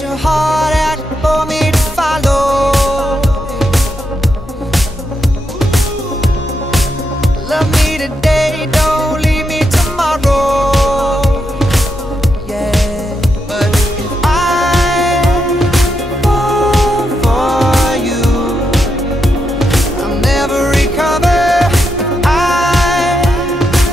your heart.